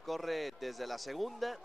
Corre desde la segunda,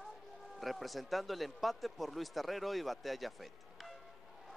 representando el empate por Luis Terrero y batea Jafet.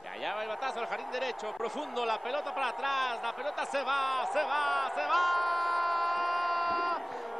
Y allá va el batazo al jardín derecho, profundo, la pelota para atrás, la pelota se va, se va, se va.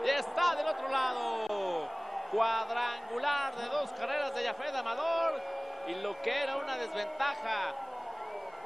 Y está del otro lado. Cuadrangular de dos carreras de Jafet Amador. Y lo que era una desventaja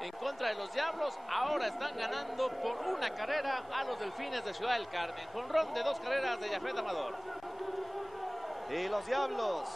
en contra de los Diablos, ahora están ganando por una carrera a los Delfines de Ciudad del Carmen. Con ron de dos carreras de Jafet Amador. Y los Diablos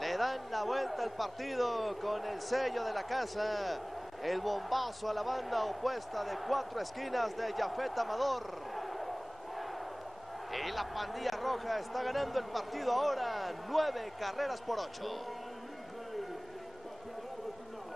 le dan la vuelta al partido con el sello de la casa. El bombazo a la banda opuesta de cuatro esquinas de Jafet Amador. Y la pandilla roja está ganando el partido ahora, nueve carreras por ocho.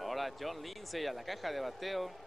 Ahora John Lindsay a la caja de bateo.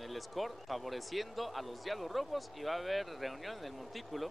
El score favoreciendo a los Diablos Rojos y va a haber reunión en el montículo.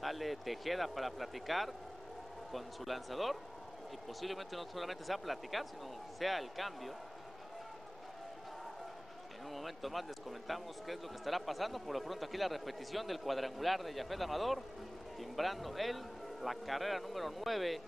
Sale Tejeda para platicar con su lanzador y posiblemente no solamente sea platicar, sino sea el cambio. En un momento más les comentamos qué es lo que estará pasando. Por lo pronto aquí la repetición del cuadrangular de Jafet Amador, timbrando él la carrera número 9